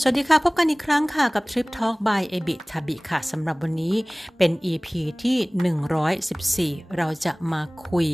สวัสดีค่ะ พบกันอีกครั้งค่ะ กับ Trip Talk by e b i t a b i ค่ะสำหรับวันนี้เป็น EP ที่ 114 เราจะมาคุย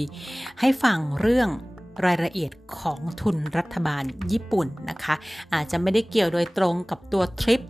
ให้ฟังเรื่องรายละเอียดของทุนรัฐบาลญี่ปุ่นนะคะ อาจจะไม่ได้เกี่ยวโดยตรงกับตัวทริป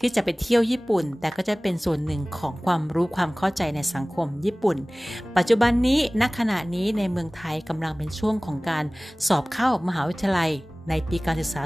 ที่จะไปเที่ยวญี่ปุ่น แต่ก็จะเป็นส่วนหนึ่งของความรู้ความเข้าใจในสังคมญี่ปุ่น ปัจจุบันนี้ณขณะนี้ในเมืองไทยกำลังเป็นช่วงของการสอบเข้ามหาวิทยาลัย ในปีการศึกษา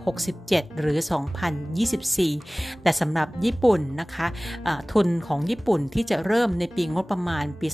2567 หรือ 2024 แต่สำหรับญี่ปุ่นนะคะะทุนของญี่ปุ่นที่จะเริ่มในปีงบประมาณปี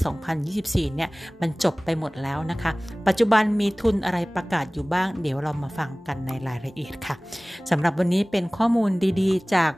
2024 เนี่ย มันจบไปหมดแล้วนะคะ ปัจจุบันมีทุนอะไรประกาศอยู่บ้าง เดี๋ยวเรามาฟังกันในรายละเอียดค่ะสำหรับวันนี้เป็นข้อมูลดีๆ จาก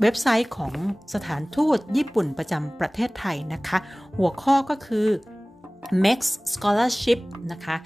เว็บไซต์ของสถานทูตญี่ปุ่นประจำประเทศไทยนะคะ หัวข้อก็คือ MEX Scholarship นะคะ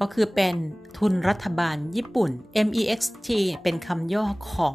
ก็คือเป็นทุนรัฐบาลญี่ปุ่น MEXT เป็นคำย่อของ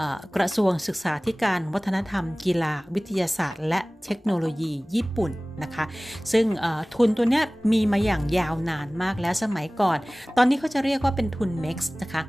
อกระทรวงศึกษาธิการวัฒนธรรม กีฬาวิทยาศาสตร์ และเทคโนโลยีญี่ปุ่นนะคะ ซึ่งทุนตัวนี้มีมาอย่างยาวนานมากแล้วสมัยก่อน ตอนนี้เขาจะเรียกว่าเป็นทุน MEX นะคะ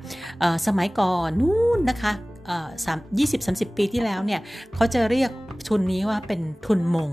สมัยก่อนนู้นนะคะ 20-30ปีที่แล้วเนี่ยเขาจะเรียกทุนนี้ว่าเป็นทุนมง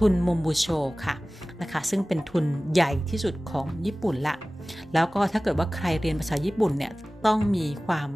ทุนมมบูโชค่ะนะคะ ซึ่งเป็นทุนใหญ่ที่สุดของญี่ปุ่นละ แล้วก็ถ้าเกิดว่าใครเรียนภาษาญี่ปุ่นเนี่ยต้องมีความ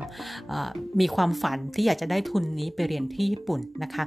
มีความฝันที่อยากจะได้ทุนนี้ไปเรียนที่ญี่ปุ่นนะคะ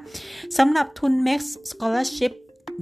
สำหรับทุน Max Scholarship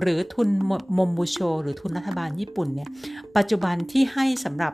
หรือทุนมมบูโช หรือทุนรัฐบาลญี่ปุ่นเนี่ยปัจจุบันที่ให้สำหรับ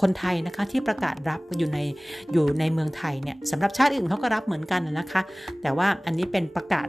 คนไทยนะคะที่ประกาศรับอยู่ในอยู่ในเมืองไทยเนี่ยสำหรับชาติอื่นเขาก็รับเหมือนกันนะคะ แต่ว่าอันนี้เป็นประกาศ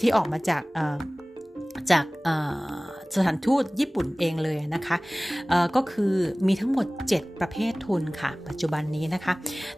ที่ออกมาจากจากสถานทูตญี่ปุ่นเองเลยนะคะก็คือมีทั้งหมด 7 ประเภททุนค่ะ ปัจจุบันนี้นะคะ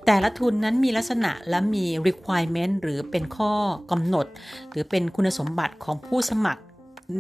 แต่ละทุนนั้นมีลักษณะและมี requirement หรือเป็นข้อกำหนด หรือเป็นคุณสมบัติของผู้สมัคร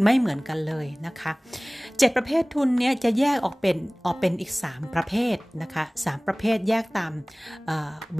ไม่เหมือนกันเลยนะคะ7ประเภททุนนี้จะแยกออกเป็นออกเป็นอีก 3 ประเภทนะคะ3ประเภทแยกตาม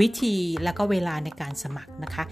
วิธีแล้วก็เวลาในการสมัครนะคะ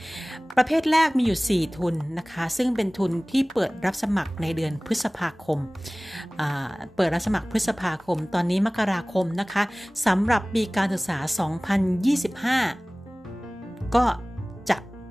ประเภทแรกมีอยู่ 4 ทุนนะคะ ซึ่งเป็นทุนที่เปิดรับสมัครในเดือนพฤษภาคม เปิดรับสมัครพฤษภาคม ตอนนี้มกราคมนะคะสำหรับปีการศึกษา 2025 ก็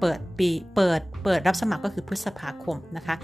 เปิดปีเปิดเปิดรับสมัครก็คือพฤษภาคมนะคะ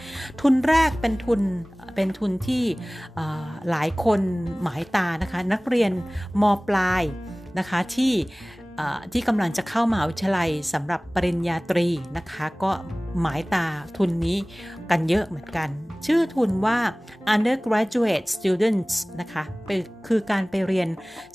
ทุนแรกเป็นทุนเป็นทุนที่หลายคนหมายตานะคะ นักเรียนมปลายนะคะที่ ที่กำลังจะเข้ามหาวิทยาลัยสำหรับปริญญาตรีนะคะ ก็หมายตาทุนนี้กันเยอะเหมือนกัน ชื่อทุนว่า undergraduate students นะคะคือการไปเรียน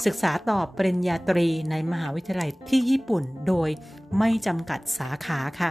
ศึกษาต่อปริญญาตรีในมหาวิทยาลัยที่ญี่ปุ่นโดยไม่จำกัดสาขาค่ะ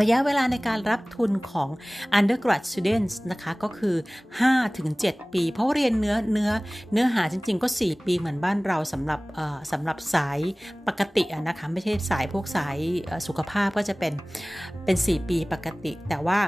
ระยะเวลาในการรับทุนของ undergrad students นะคะ ก็คือ 5-7 ปี เพราะเรียนเนื้อเนื้อเนื้อหาจริง ๆ ก็ 4 ปีเหมือนบ้านเราสำหรับสำหรับสายปกตินะคะ ไม่ใช่สายพวกสายสุขภาพก็จะเป็นเป็น 4 ปีปกติ แต่ว่า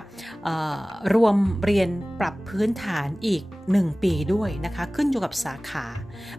รวมเรียนปรับพื้นฐานอีก 1 ปีด้วยนะคะ ขึ้นอยู่กับสาขา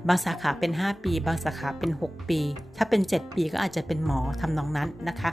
บางสาขาเป็น 5 ปี บางสาขาเป็น 6 ปี ถ้าเป็น 7 ปีก็อาจจะเป็นหมอทำนองนั้นนะคะ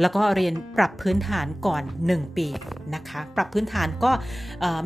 แล้วก็เรียนปรับพื้นฐานก่อน 1 ปีนะคะ ปรับพื้นฐานก็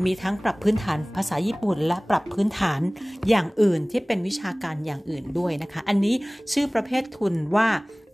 มีทั้งปรับพื้นฐานภาษาญี่ปุ่น และปรับพื้นฐานอย่างอื่นที่เป็นวิชาการอย่างอื่นด้วยนะคะ อันนี้ชื่อประเภททุนว่า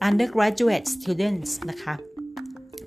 undergraduate students นะคะ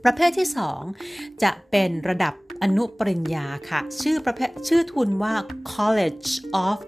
ประเภทที่ 2 จะเป็นระดับอนุปริญญาค่ะ ชื่อประเภทชื่อทุนว่า College of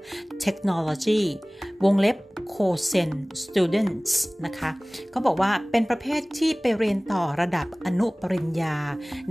Technology วงเล็บ c o s e n Students นะคะเขาบอกว่าเป็นประเภทที่ไปเรียนต่อระดับอนุปริญญา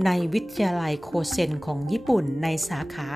ในวิทยาลัยโคเซนของญี่ปุ่นในสาขา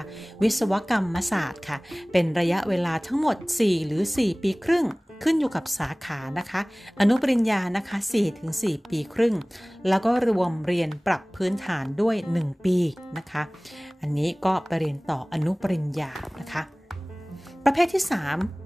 วิศวกรรมศาสตร์ค่ะ เป็นระยะเวลาทั้งหมด 4 หรือ 4 ปีครึ่งขึ้นอยู่กับสาขานะคะ อนุปริญญานะคะ4-4 ปีครึ่ง แล้วก็รวมเรียนปรับพื้นฐานด้วย 1 ปีนะคะ อันนี้ก็ไปเรียนต่ออนุปริญญานะคะ ประเภทที่ 3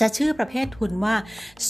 จะชื่อประเภททุนว่า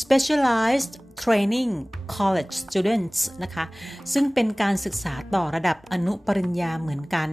specialized training college students นะคะ ซึ่งเป็นการศึกษาต่อระดับอนุปริญญาเหมือนกัน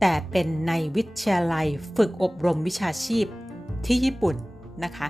แต่เป็นในวิทยาลัยฝึกอบรมวิชาชีพที่ญี่ปุ่นนะคะ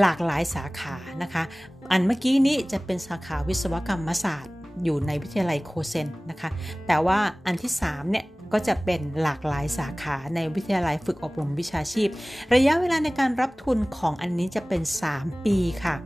หลากหลายสาขานะคะ อันเมื่อกี้นี้จะเป็นสาขาวิศวกรรมศาสตร์อยู่ในวิทยาลัยโคเซนนะคะ แต่ว่าอันที่3เนี่ย ก็จะเป็นหลากหลายสาขาในวิทยาลัยฝึกอบรมวิชาชีพ ระยะเวลาในการรับทุนของอันนี้จะเป็น 3 ปีค่ะ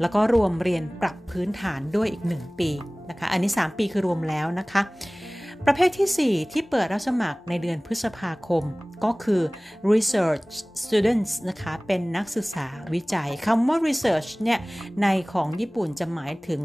แล้วก็รวมเรียนปรับพื้นฐานด้วยอีก 1 ปีนะคะ อันนี้ 3 ปีคือรวมแล้วนะคะ ประเภทที่ 4 ที่เปิดรับสมัครในเดือนพฤษภาคม ก็คือ research students นะคะ เป็นนักศึกษาวิจัยคำว่า research เนี่ย ในของญี่ปุ่นจะหมายถึง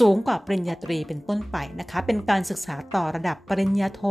สูงกว่าปริญญาตรีเป็นต้นไปนะคะ เป็นการศึกษาต่อระดับปริญญาโท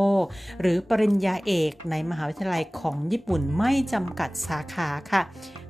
หรือปริญญาเอกในมหาวิทยาลัยของญี่ปุ่นไม่จำกัดสาขาค่ะ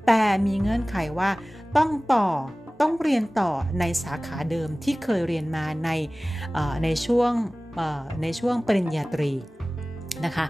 แต่มีเงื่อนไขว่าต้องต่อต้องเรียนต่อในสาขาเดิมที่เคยเรียนมาในในช่วงในช่วงปริญญาตรี นะคะ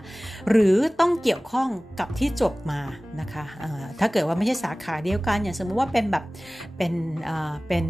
หรือต้องเกี่ยวข้องกับที่จบมานะคะถ้าเกิดว่าไม่ใช่สาขาเดียวกัน อย่างสมมุติว่าเป็นแบบเป็นเป็น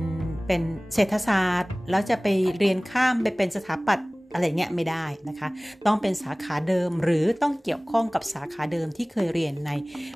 เป็นเศรษฐศาสตร์ แล้วจะไปเรียนข้ามไปเป็นสถาปัตย์อะไรเงี้ยไม่ได้นะคะ ต้องเป็นสาขาเดิมหรือต้องเกี่ยวข้องกับสาขาเดิมที่เคยเรียนใน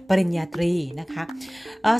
ปริญญาตรีนะคะ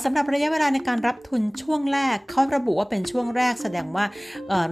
สำหรับระยะเวลาในการรับทุนช่วงแรกเขาระบุว่าเป็นช่วงแรกแสดงว่า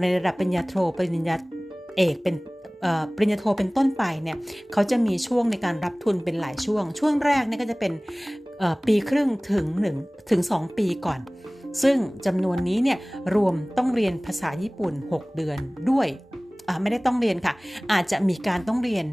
ในระดับปริญญาโทปริญญาเอกเป็น ปริญญาโทเป็นต้นไปเนี่ยเขาจะมีช่วงในการรับทุนเป็นหลายช่วง ช่วงแรกเนี่ยก็จะเป็นปีครึ่งถึง1ถึง2 ปีก่อน ซึ่งจำนวนนี้เนี่ยรวมต้องเรียนภาษาญี่ปุ่น 6 เดือนด้วยไม่ได้ต้องเรียนค่ะ อาจจะมีการต้องเรียน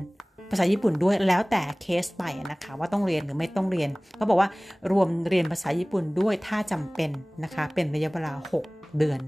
ภาษาญี่ปุ่นด้วยแล้วแต่เคสไปนะคะว่าต้องเรียนหรือไม่ต้องเรียนเขาบอกว่ารวมเรียนภาษาญี่ปุ่นด้วยถ้าจำเป็นนะคะเป็นระยะเวลา 6 เดือน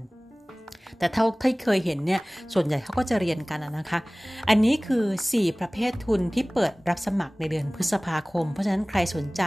แต่เท่าที่เคยเห็นเนี่ยส่วนใหญ่เขาก็จะเรียนกันนะคะ อันนี้คือ 4 ประเภททุนที่เปิดรับสมัครในเดือนพฤษภาคม เพราะฉะนั้นใครสนใจ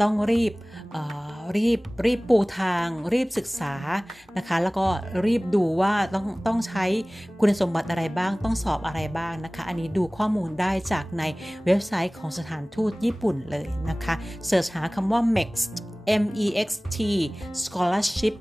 ต้องรีบรีบรีบปูทาง รีบศึกษานะคะ แล้วก็รีบดูว่าต้องต้องใช้คุณสมบัติอะไรบ้างต้องสอบอะไรบ้างนะคะ อันนี้ดูข้อมูลได้จากในเว็บไซต์ของสถานทูตญี่ปุ่นเลยนะคะเสิร์ชหาคำว่า MEXT M E X T scholarship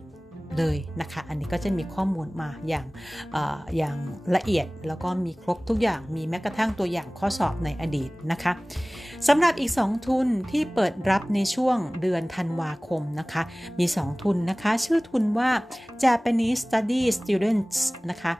เลยนะคะอันนี้ก็จะมีข้อมูลมาอย่างอย่างละเอียดแล้วก็มีครบทุกอย่างมีแม้กระทั่งตัวอย่างข้อสอบในอดีตนะคะสำหรับอีก 2 ทุนที่เปิดรับในช่วงเดือนธันวาคมนะคะมี 2 ทุนนะคะ ชื่อทุนว่า Japanese Study Students นะคะ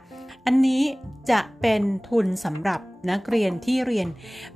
อันนี้จะเป็นทุนสำหรับนักเรียนที่เรียน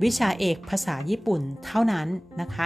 วิชาเอกภาษาญี่ปุ่นเท่านั้นนะคะ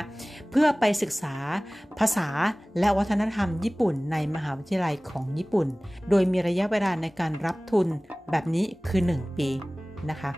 เพื่อไปศึกษาภาษาและวัฒนธรรมญี่ปุ่นในมหาวิทยาลัยของญี่ปุ่น โดยมีระยะเวลาในการรับทุนแบบนี้คือ 1 ปีนะคะ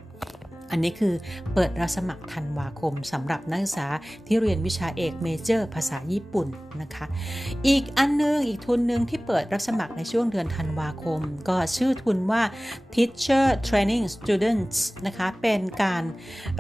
อันนี้คือเปิดรับสมัครธันวาคมสำหรับนักศึกษาที่เรียนวิชาเอกเมเจอร์ภาษาญี่ปุ่นนะคะ อีกอันนึง อีกทุนหนึ่งที่เปิดรับสมัครในช่วงเดือนธันวาคม ก็ชื่อทุนว่า Teacher Training Students นะคะ เป็นการ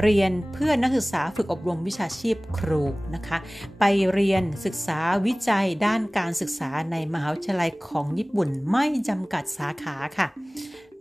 เรียนเพื่อนักศึกษาฝึกอบรมวิชาชีพครูนะคะ ไปเรียนศึกษาวิจัยด้านการศึกษาในมหาวิทยาลัยของญี่ปุ่นไม่จำกัดสาขาค่ะ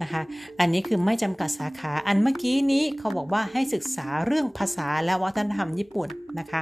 นะคะ อันนี้คือไม่จำกัดสาขา อันเมื่อกี้นี้เขาบอกว่าให้ศึกษาเรื่องภาษาและวัฒนธรรมญี่ปุ่นนะคะ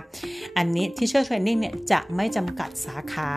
อันนี้ Teacher Training เนี่ยจะไม่จำกัดสาขา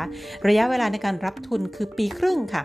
ระยะเวลาในการรับทุนคือปีครึ่งค่ะ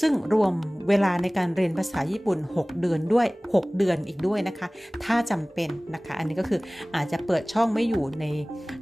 ซึ่งรวมเวลาในการเรียนภาษาญี่ปุ่น 6 เดือนด้วย 6 เดือนอีกด้วยนะคะ ถ้าจำเป็นนะคะ อันนี้ก็คืออาจจะเปิดช่องไม่อยู่ใน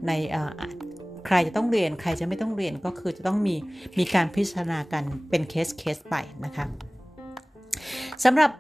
ในใครจะต้องเรียนใครจะไม่ต้องเรียนก็คือจะต้องมีมีการพิจารณากันเป็นเคสเคสไปนะคะ สำหรับ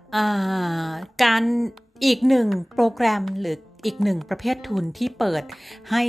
การอีกหนึ่งโปรแกรมหรืออีกหนึ่งประเภททุนที่เปิดให้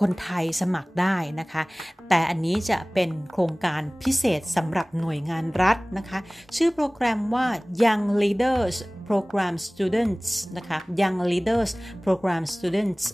คนไทยสมัครได้นะคะ แต่อันนี้จะเป็นโครงการพิเศษสำหรับหน่วยงานรัฐนะคะ ชื่อโปรแกรมว่า Young Leaders Program Students นะคะ Young Leaders Program Students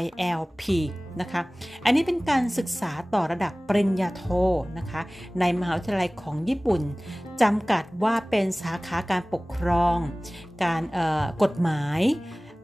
YLP นะคะ อันนี้เป็นการศึกษาต่อระดับปริญญาโทนะคะ ในมหาวิทยาลัยของญี่ปุ่นจำกัดว่าเป็นสาขาการปกครอง การกฎหมาย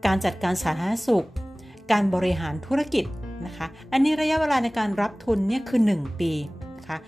การจัดการสาธารณสุข การบริหารธุรกิจนะคะ อันนี้ระยะเวลาในการรับทุนเนี่ยคือ 1 ปีนะคะ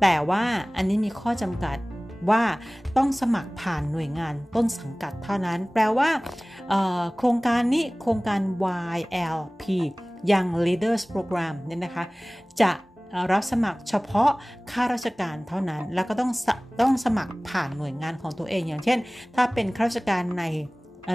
แต่ว่าอันนี้มีข้อจำกัด ว่าต้องสมัครผ่านหน่วยงานต้นสังกัดเท่านั้น แปลว่าโครงการนี้โครงการ YLP Young Leaders Program เนี่ยนะคะ จะรับสมัครเฉพาะข้าราชการเท่านั้น แล้วก็ต้องต้องสมัครผ่านหน่วยงานของตัวเอง อย่างเช่น ถ้าเป็นข้าราชการใน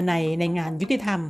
ในในงานยุติธรรม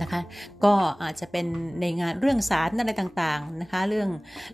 นะคะก็อาจจะเป็นในงานเรื่องสารอะไรต่างๆนะคะเรื่อง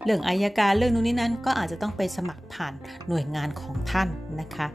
เรื่องอายการเรื่องนู้นนี้นั้นก็อาจจะต้องไปสมัครผ่านหน่วยงานของท่านนะคะ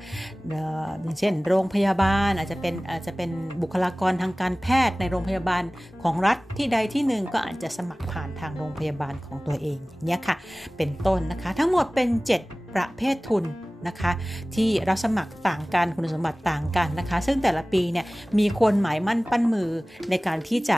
อย่างเช่น โรงพยาบาลอาจจะเป็นอาจจะเป็นบุคลากรทางการแพทย์ในโรงพยาบาลของรัฐที่ใดที่หนึ่งก็อาจจะสมัครผ่านทางโรงพยาบาลของตัวเองอย่างนี้ยค่ะเป็นต้นนะคะ ทั้งหมดเป็น 7 ประเภททุน นะคะ ที่รับสมัครต่างกันคุณสมบัติต่างกันนะคะ ซึ่งแต่ละปีเนี่ยมีคนหมายมั่นปั้นมือในการที่จะ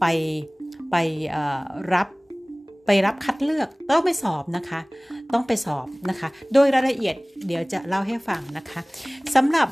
ไปไปรับไปรับคัดเลือกต้องไปสอบนะคะ ต้องไปสอบนะคะ โดยรายละเอียดเดี๋ยวจะเล่าให้ฟังนะคะสำหรับ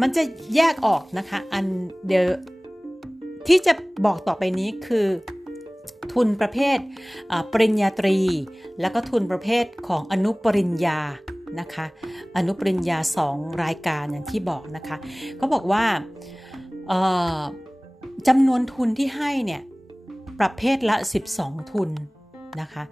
มันจะแยกออกนะคะอันเดี๋ยวที่จะบอกต่อไปนี้คือทุนประเภทปริญญาตรี แล้วก็ทุนประเภทของอนุปริญญา นะคะ อนุปริญญา 2 รายการอย่างที่บอกนะคะเขาบอกว่าจำนวนทุนที่ให้เนี่ยประเภทละ 12 ทุนนะคะ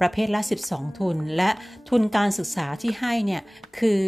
ประเภทละ 12 ทุน และทุนการศึกษาที่ให้เนี่ยคือ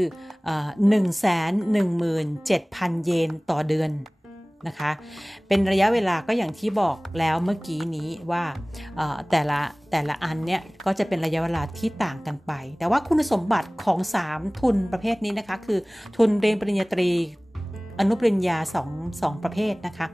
1 1 7 0 0 0 เยนต่อเดือน นะคะ เป็นระยะเวลาก็อย่างที่บอกแล้วเมื่อกี้นี้ว่าแต่ละแต่ละอันเนี่ยก็จะเป็นระยะเวลาที่ต่างกันไป แต่ว่าคุณสมบัติของ 3 ทุนประเภทนี้นะคะ คือทุนเรียนปริญญาตรีอนุปริญญา2 2ประเภทนะคะ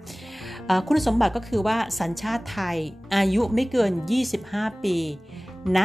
คุณสมบัติก็คือว่าสัญชาติไทยอายุไม่เกิน 25 ปีณ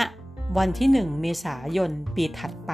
วันที่ 1 เมษายนปีถัดไป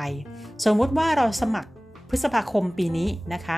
สมมุติว่าเราสมัครพฤษภาคมปีนี้นะคะ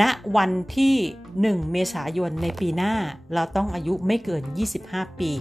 ณวันที่ 1 เมษายนในปีหน้า เราต้องอายุไม่เกิน 25 ปี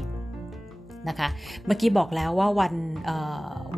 นะคะ เมื่อกี้บอกแล้วว่าวัน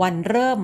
วันเริ่ม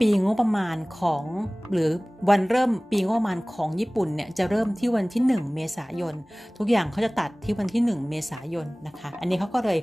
ปีงบประมาณของหรือวันเริ่มปีงบประมาณของญี่ปุ่นเนี่ยจะเริ่มที่วันที่ 1 เมษายน ทุกอย่างเขาจะตัดที่วันที่ 1 เมษายนนะคะ อันนี้เขาก็เลย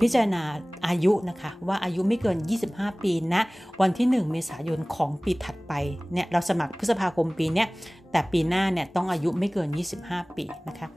พิจารณาอายุนะคะว่าอายุไม่เกิน 25 ปีนะวันที่ 1 เมษายนของปีถัดไปเนี่ยเราสมัครพฤษภาคมปีเนี้ยแต่ปีหน้าเนี่ยต้องอายุไม่เกิน 25 ปีนะคะ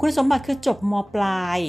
คุณสมบัติคือจบมปลาย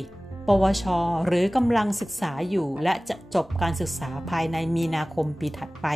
ปวช หรือกำลังศึกษาอยู่ และจะจบการศึกษาภายในมีนาคมปีถัดไป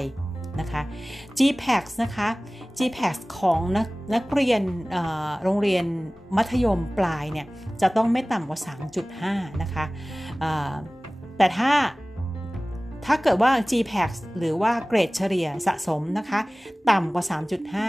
นะคะ GPAX นะคะ GPAX ของนักนักเรียนโรงเรียนมัธยมปลายเนี่ยจะต้องไม่ต่ำกว่า 3.5 นะคะแต่ถ้าถ้าเกิดว่า GPAX หรือว่าเกรดเฉลี่ยสะสมนะคะ ต่ำกว่า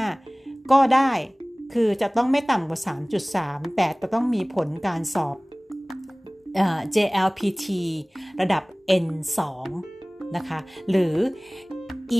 3.5 ก็ได้คือจะต้องไม่ต่ำกว่า 3.3 แต่จะต้องมีผลการสอบ JLPT ระดับ N2 นะคะ หรือ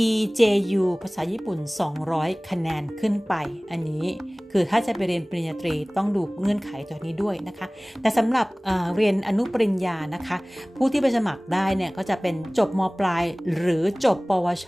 EJU ภาษาญี่ปุ่น 200 คะแนนขึ้นไป อันนี้คือถ้าจะไปเรียนปริญญาตรีต้องดูเงื่อนไขตัวนี้ด้วยนะคะ แต่สำหรับเเรียนอนุปริญญานะคะ ผู้ที่ไปสมัครได้เนี่ยก็จะเป็นจบมปลายหรือจบปวช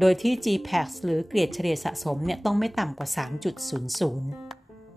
โดยที่ GPAX หรือเกรดเฉลี่ยสะสมเนี่ยต้องไม่ต่ำกว่า 3.00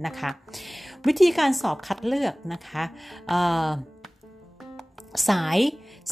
นะคะ วิธีการสอบคัดเลือกนะคะสาย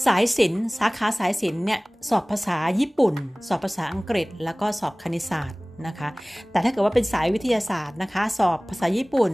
สายศิลป์สาขาสายศิลป์เนี่ยสอบภาษาญี่ปุ่น สอบภาษาอังกฤษ แล้วก็สอบคณิตศาสตร์นะคะ แต่ถ้าเกิดว่าเป็นสายวิทยาศาสตร์นะคะ สอบภาษาญี่ปุ่น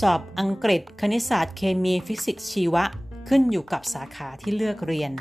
สอบอังกฤษ คณิตศาสตร์เคมีฟิสิกส์ชีวะขึ้นอยู่กับสาขาที่เลือกเรียน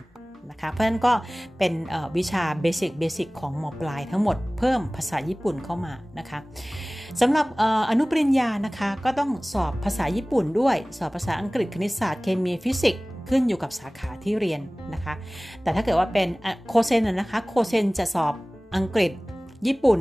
นะคะเพราะฉะนั้นก็เป็นวิชาเบสิกเบสิกของม.ปลายทั้งหมดเพิ่มภาษาญี่ปุ่นเข้ามานะคะ สำหรับอนุปริญญานะคะก็ต้องสอบภาษาญี่ปุ่นด้วย สอบภาษาอังกฤษคณิตศาสตร์เคมีฟิสิกส์ขึ้นอยู่กับสาขาที่เรียนนะคะ แต่ถ้าเกิดว่าเป็นโคเซนนะคะโคเซนจะสอบอังกฤษ ญี่ปุ่น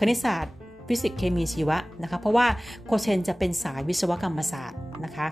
คณิตศาสตร์ ฟิสิกส์เคมีชีวะนะคะเพราะว่าโคเซนจะเป็นสายวิศวกรรมศาสตร์นะคะ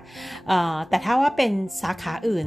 แต่ถ้าว่าเป็นสาขาอื่น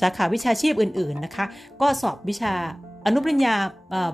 สาขาวิชาชีพอื่นๆนะคะก็สอบวิชาอนุปริญญา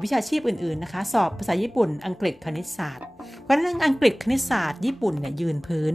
วิชาชีพอื่นๆนะคะสอบภาษาญี่ปุ่น อังกฤษคณิตศาสตร์ เพราะฉะนั้นอังกฤษคณิตศาสตร์ญี่ปุ่นเนี่ยยืนพื้น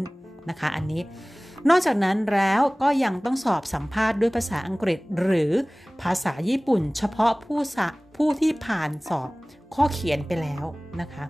นะคะ อันนี้ นอกจากนั้นแล้วก็ยังต้องสอบสัมภาษณ์ด้วยภาษาอังกฤษหรือภาษาญี่ปุ่น เฉพาะผู้ผู้ที่ผ่านสอบข้อเขียนไปแล้วนะคะ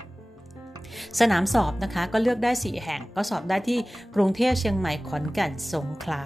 สนามสอบนะคะก็เลือกได้ 4 แห่งก็สอบได้ที่กรุงเทพเชียงใหม่ขอนแก่นสงขลา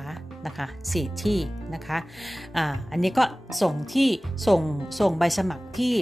นะคะสี่ที่นะคะอ่าอันนี้ก็ส่งที่ส่งส่งใบสมัครที่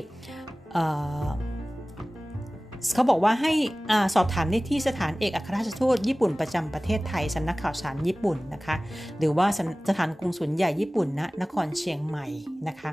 เขาบอกว่าให้อสอบถามได้ที่สถานเอกอัครราชทูตญี่ปุ่นประจำประเทศไทยสำนักข่าวสารญี่ปุ่นนะคะ หรือว่าสถานกงสุลใหญ่ญี่ปุ่นณนะนครเชียงใหม่นะคะ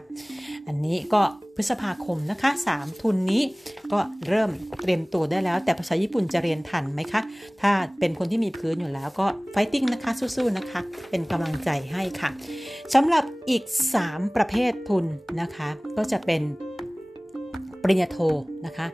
อันนี้ก็พฤษภาคมนะคะ 3 ทุนนี้ก็เริ่มเตรียมตัวได้แล้ว แต่ภาษาญี่ปุ่นจะเรียนทันไหมคะ ถ้าเป็นคนที่มีพื้นอยู่แล้วก็ไฟติ้งนะคะสู้ๆนะคะ เป็นกำลังใจให้ค่ะสำหรับอีก 3 ประเภททุนนะคะ ก็จะเป็น ปริญญาโทนะคะ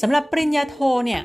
สำหรับปริญญาโทเนี่ย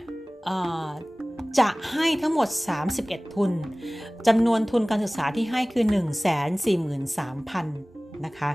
จะให้ทั้งหมด 31 ทุนจำนวนทุนการศึกษาที่ให้คือ 143,000นะคะ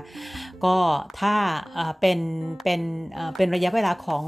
ก็ถ้าเป็นเป็นเป็นระยะเวลาของ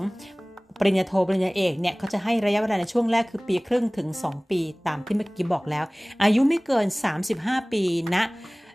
ปริญญาโทปริญญาเอกเนี่ยเขาจะให้ระยะเวลาในช่วงแรกคือปีครึ่งถึง 2 ปีตามที่เมื่อกี้บอกแล้ว อายุไม่เกิน 35 ปีณนะ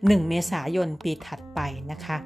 1 เมษายนปีถัดไปนะคะ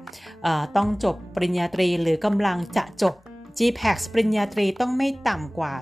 ต้องจบปริญญาตรีหรือกำลังจะจบ GPAX ปริญญาตรีต้องไม่ต่ำกว่า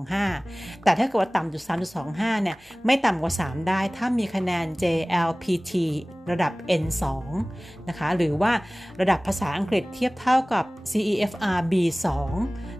3.25 แต่ถ้าเกิดว่าต่ำจุด3.25 เนี่ย ไม่ต่ำกว่า 3 ได้ ถ้ามีคะแนน JLPT ระดับ N2 นะคะ หรือว่าระดับภาษาอังกฤษเทียบเท่ากับ CEFR B2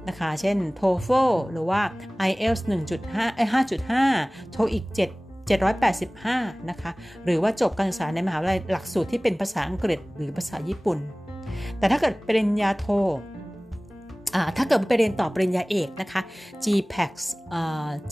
นะคะ เช่น TOEFL หรือว่า IELTS 1.5 5.5 TOEIC 7 785 นะคะ หรือว่าจบการศึกษาในมหาวิทยาลัยหลักสูตรที่เป็นภาษาอังกฤษหรือภาษาญี่ปุ่น แต่ถ้าเกิดปริญญาโทถ้าเกิดไปเรียนต่อปริญญาเอกนะคะ GPAX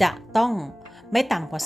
จะต้องไม่ต่ำกว่า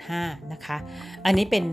3.5 นะคะ อันนี้เป็น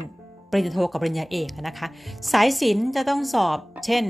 ปริญญาโทกับปริญญาเอกนะคะ สายศิลป์จะต้องสอบเช่น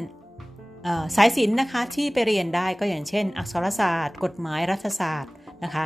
สายศิลป์นะคะที่ไปเรียนได้ก็อย่างเช่น อักษรศาสตร์ กฎหมายรัฐศาสตร์ นะคะ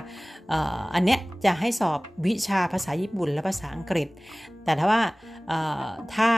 อันเนี้ยจะให้สอบวิชาภาษาญี่ปุ่นและภาษาอังกฤษ แต่ถ้าว่าถ้า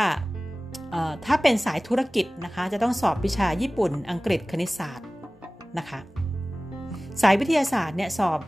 ถ้าเป็นสายธุรกิจนะคะจะต้องสอบวิชาญี่ปุ่น อังกฤษคณิตศาสตร์นะคะสายวิทยาศาสตร์เนี่ยสอบ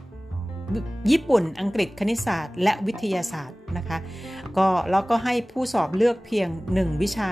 ญี่ปุ่น อังกฤษคณิตศาสตร์ และวิทยาศาสตร์นะคะก็แล้วก็ให้ผู้สอบเลือกเพียง 1 วิชา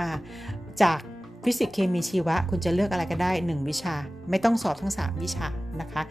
จาก ฟิสิกส์เคมีชีวะ คุณจะเลือกอะไรก็ได้ 1 วิชา ไม่ต้องสอบทั้ง 3 วิชานะคะ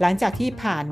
หลังจากที่ผ่าน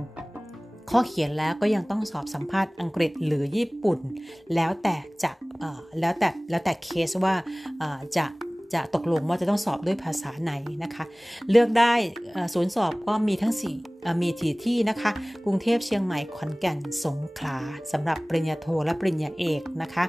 ข้อเขียนแล้วก็ยังต้องสอบสัมภาษณ์อังกฤษหรือญี่ปุ่น แล้วแต่จะแล้วแต่แล้วแต่เคสว่าจะ จะตกลงว่าจะต้องสอบด้วยภาษาไหนนะคะ เลือกได้ศูนย์สอบก็มีทั้ง4มีที่ที่นะคะ กรุงเทพเชียงใหม่ขอนแก่นสงขลาสำหรับปริญญาโทและปริญญาเอกนะคะ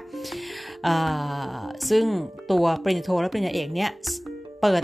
ซึ่งตัวปริญญาโทและปริญญาเอกเนี้ยเปิด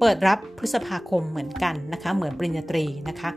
เปิดรับพฤษภาคมเหมือนกันนะคะ เหมือนปริญญาตรีนะคะ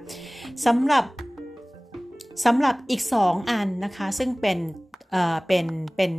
สำหรับสำหรับอีก 2 อันนะคะ ซึ่งเป็น เป็นเป็น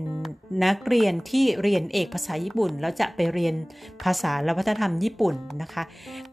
นักเรียนที่เรียนเอกภาษาญี่ปุ่น แล้วจะไปเรียนภาษาและวัฒนธรรมญี่ปุ่นนะคะ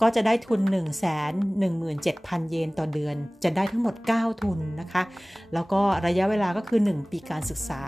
ก็จะได้ทุน 1 1 7 0 0 0 เยนต่อเดือน จะได้ทั้งหมด 9 ทุนนะคะ แล้วก็ระยะเวลาก็คือ 1 ปีการศึกษา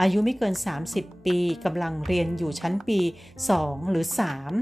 อายุไม่เกิน 30 ปีกำลังเรียนอยู่ชั้นปี 2 หรือ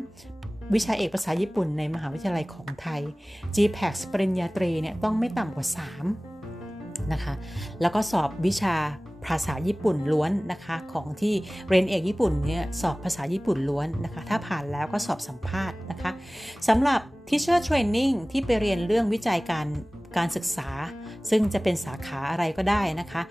3วิชาเอกภาษาญี่ปุ่นในมหาวิทยาลัยของไทย GPAX ปริญญาตรีเนี่ยต้องไม่ต่ำกว่า 3 นะคะ แล้วก็สอบวิชา ภาษาญี่ปุ่นล้วนนะคะของที่เรียนเอกญี่ปุ่นเนี่ยสอบภาษาญี่ปุ่นล้วนนะคะถ้าผ่านแล้วก็สอบสัมภาษณ์นะคะสำหรับ Teacher Training ที่ไปเรียนเรื่องวิจัยการการศึกษา ซึ่งจะเป็นสาขาอะไรก็ได้นะคะ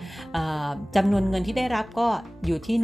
จำนวนเงินที่ได้รับก็อยู่ที่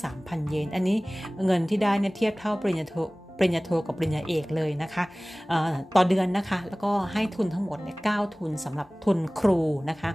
143,000 เยน อันนี้เงินที่ได้เนี่ยเทียบเท่าปริญญาโทปริญญาโทกับปริญญาเอกเลยนะคะต่อเดือนนะคะ แล้วก็ให้ทุนทั้งหมดเนี่ย9ทุนสำหรับทุนครูนะคะ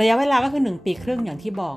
ระยะเวลาก็คือ 1 ปีครึ่งอย่างที่บอก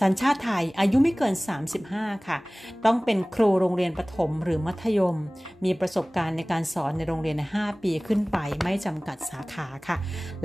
สัญชาติไทยอายุไม่เกิน 35 ค่ะ ต้องเป็นครูโรงเรียนประถมหรือมัธยม มีประสบการณ์ในการสอนในโรงเรียน 5 ปีขึ้นไปไม่จำกัดสาขาค่ะ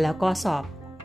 แล้วก็สอบ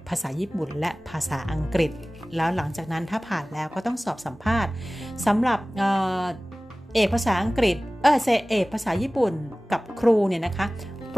ภาษาญี่ปุ่นและภาษาอังกฤษ แล้วหลังจากนั้นถ้าผ่านแล้วก็ต้องสอบสัมภาษณ์สำหรับเอกภาษาอังกฤษ เออเอกภาษาญี่ปุ่นกับครูเนี่ยนะคะ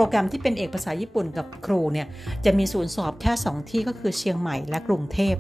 โปรแกรมที่เป็นเอกภาษาญี่ปุ่นกับครูเนี่ยจะมีศูนย์สอบแค่ 2 ที่ก็คือเชียงใหม่และกรุงเทพ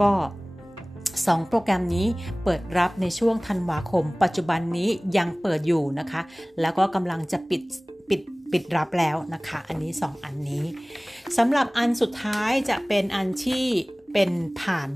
ก็2 โปรแกรมนี้เปิดรับในช่วงธันวาคม ปัจจุบันนี้ยังเปิดอยู่นะคะ แล้วก็กำลังจะปิดปิดปิดรับแล้วนะคะ อันนี้ 2 อันนี้สำหรับอันสุดท้ายจะเป็นอันที่ เป็นผ่าน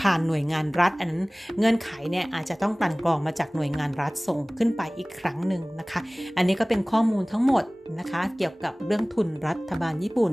ผ่านหน่วยงานรัฐ อันนั้นเงื่อนไขเนี่ยอาจจะต้องกลั่นกรองมาจากหน่วยงานรัฐส่งขึ้นไปอีกครั้งหนึ่งนะคะ อันนี้ก็เป็นข้อมูลทั้งหมดนะคะเกี่ยวกับเรื่องทุนรัฐบาลญี่ปุ่น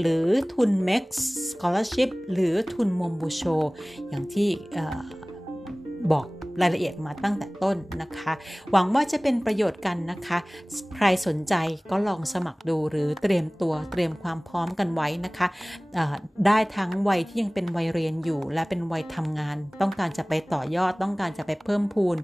หรือทุน MEX Scholarship หรือทุนมมบูโช อย่างที่บอกรายละเอียดมาตั้งแต่ต้นนะคะ หวังว่าจะเป็นประโยชน์กันนะคะ ใครสนใจก็ลองสมัครดูหรือเตรียมตัวเตรียมความพร้อมกันไว้นะคะได้ทั้งวัยที่ยังเป็นวัยเรียนอยู่ และเป็นวัยทำงาน ต้องการจะไปต่อยอด ต้องการจะไปเพิ่มพูน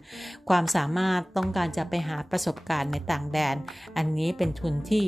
ความสามารถต้องการจะไปหาประสบการณ์ในต่างแดน อันนี้เป็นทุนที่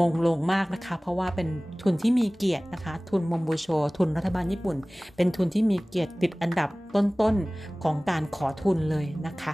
มงลงมากนะคะ เพราะว่าเป็นทุนที่มีเกียรตินะคะ ทุนมมบูโช ทุนรัฐบาลญี่ปุ่น เป็นทุนที่มีเกียรติติดอันดับต้นๆของการขอทุนเลยนะคะ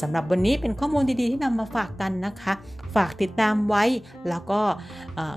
สำหรับวันนี้เป็นข้อมูลดีๆที่นำมาฝากกันนะคะ ฝากติดตามไว้แล้วก็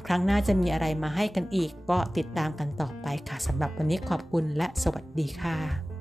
ครั้งหน้าจะมีอะไรมาให้กันอีกก็ติดตามกันต่อไปค่ะสำหรับวันนี้ขอบคุณและสวัสดีค่ะ